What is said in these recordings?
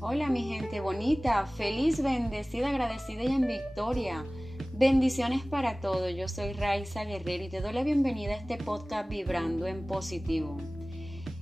Hola mi gente bonita, feliz, bendecida, agradecida y en victoria. Bendiciones para todos. Yo soy Raiza Guerrero y te doy la bienvenida a este podcast Vibrando en Positivo.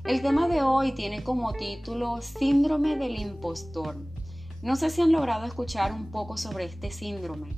El tema de hoy tiene como título Síndrome del impostor. No sé si han logrado escuchar un poco sobre este síndrome.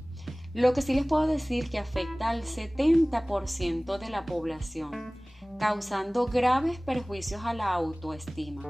Lo que sí les puedo decir que afecta al 70% de la población, causando graves perjuicios a la autoestima.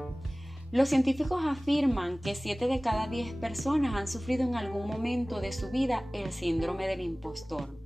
Los científicos afirman que 7 de cada 10 personas han sufrido en algún momento de su vida el síndrome del impostor.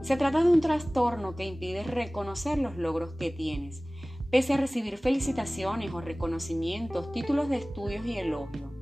Se trata de un trastorno que impide reconocer los logros que tienes, pese a recibir felicitaciones o reconocimientos, títulos de estudios y elogios.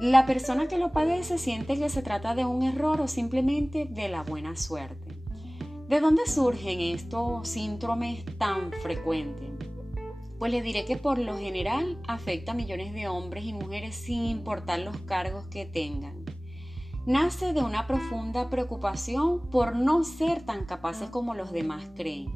La persona que lo padece siente que se trata de un error o simplemente de la buena suerte. ¿De dónde surgen estos síndromes tan frecuentes? Pues le diré que por lo general afecta a millones de hombres y mujeres sin importar los cargos que tengan. Nace de una profunda preocupación por no ser tan capaces como los demás creen.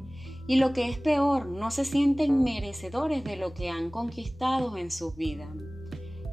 Y lo que es peor, no se sienten merecedores de lo que han conquistado en sus vidas.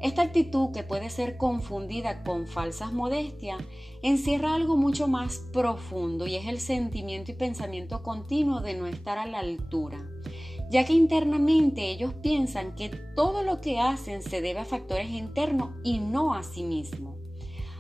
Esta actitud, que puede ser confundida con falsas modestias, encierra algo mucho más profundo y es el sentimiento y pensamiento continuo de no estar a la altura ya que internamente ellos piensan que todo lo que hacen se debe a factores internos y no a sí mismo.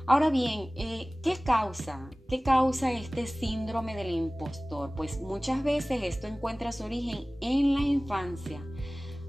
Ahora bien, eh, ¿qué causa? ¿Qué causa este síndrome del impostor? Pues muchas veces esto encuentra su origen en la infancia,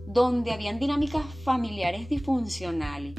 donde habían dinámicas familiares disfuncionales.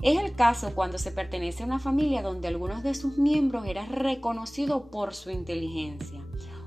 Es el caso cuando se pertenece a una familia donde algunos de sus miembros eran reconocidos por su inteligencia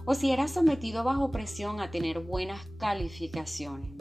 o si era sometido bajo presión a tener buenas calificaciones.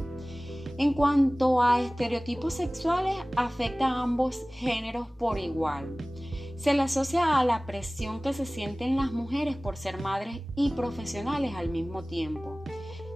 En cuanto a estereotipos sexuales, afecta a ambos géneros por igual. Se le asocia a la presión que se sienten las mujeres por ser madres y profesionales al mismo tiempo,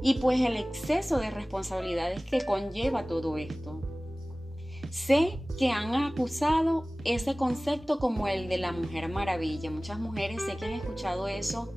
y pues el exceso de responsabilidades que conlleva todo esto. Sé que han acusado ese concepto como el de la mujer maravilla. Muchas mujeres sé que han escuchado eso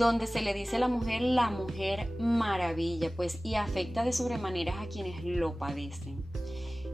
donde se le dice a la mujer la mujer maravilla, pues y afecta de sobremanera a quienes lo padecen.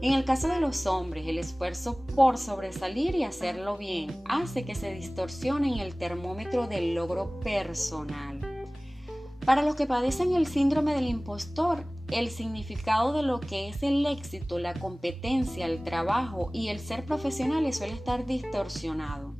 En el caso de los hombres, el esfuerzo por sobresalir y hacerlo bien hace que se distorsione el termómetro del logro personal. Para los que padecen el síndrome del impostor, el significado de lo que es el éxito, la competencia, el trabajo y el ser profesional suele estar distorsionado.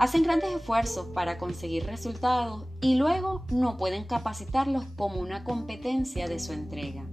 Hacen grandes esfuerzos para conseguir resultados y luego no pueden capacitarlos como una competencia de su entrega.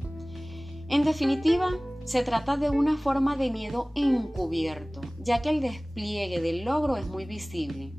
En definitiva, se trata de una forma de miedo encubierto, ya que el despliegue del logro es muy visible.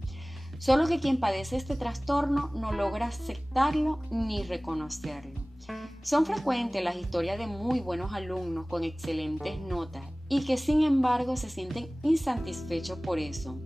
Solo que quien padece este trastorno no logra aceptarlo ni reconocerlo. Son frecuentes las historias de muy buenos alumnos con excelentes notas y que sin embargo se sienten insatisfechos por eso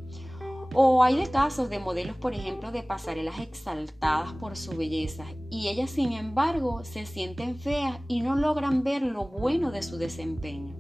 o hay de casos de modelos, por ejemplo, de pasarelas exaltadas por su belleza y ellas, sin embargo, se sienten feas y no logran ver lo bueno de su desempeño.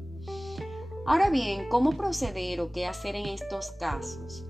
Ahora bien, ¿cómo proceder o qué hacer en estos casos?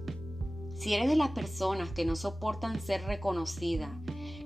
Si eres de las personas que no soportan ser reconocidas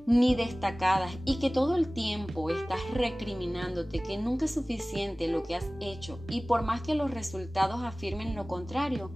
ni destacadas y que todo el tiempo estás recriminándote que nunca es suficiente lo que has hecho y por más que los resultados afirmen lo contrario,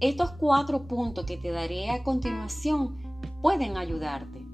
estos cuatro puntos que te daré a continuación pueden ayudarte.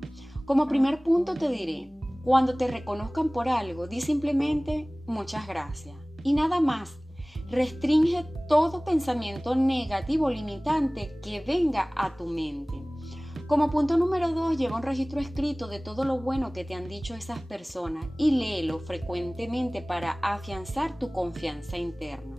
Como primer punto te diré, cuando te reconozcan por algo, di simplemente muchas gracias y nada más. Restringe todo pensamiento negativo limitante que venga a tu mente. Como punto número dos, lleva un registro escrito de todo lo bueno que te han dicho esas personas y léelo frecuentemente para afianzar tu confianza interna.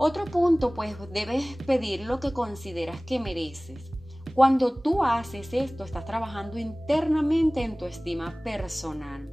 Otro punto, pues debes pedir lo que consideras que mereces. Cuando tú haces esto, estás trabajando internamente en tu estima personal.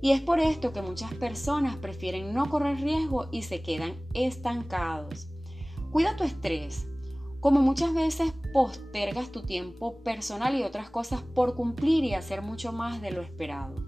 Y es por esto que muchas personas prefieren no correr riesgo y se quedan estancados. Cuida tu estrés. Como muchas veces postergas tu tiempo personal y otras cosas por cumplir y hacer mucho más de lo esperado.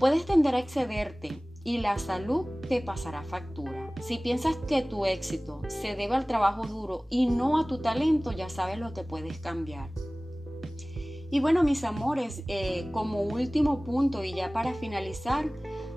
Puedes tender a excederte y la salud te pasará factura. Si piensas que tu éxito se debe al trabajo duro y no a tu talento, ya sabes lo que puedes cambiar. Y bueno, mis amores, eh, como último punto y ya para finalizar,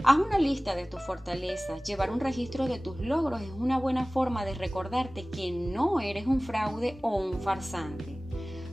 Haz una lista de tus fortalezas. Llevar un registro de tus logros es una buena forma de recordarte que no eres un fraude o un farsante.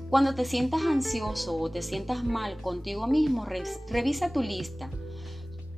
Cuando te sientas ansioso o te sientas mal contigo mismo, revisa tu lista.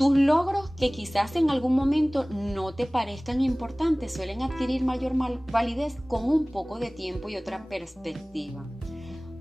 Tus logros que quizás en algún momento no te parezcan importantes suelen adquirir mayor validez con un poco de tiempo y otra perspectiva.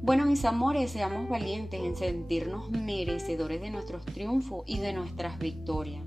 Bueno, mis amores, seamos valientes en sentirnos merecedores de nuestros triunfos y de nuestras victorias.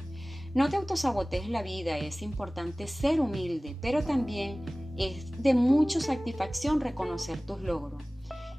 No te autosabotees la vida, es importante ser humilde, pero también es de mucha satisfacción reconocer tus logros.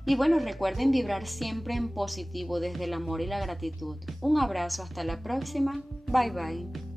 Y bueno, recuerden vibrar siempre en positivo desde el amor y la gratitud. Un abrazo, hasta la próxima. Bye bye.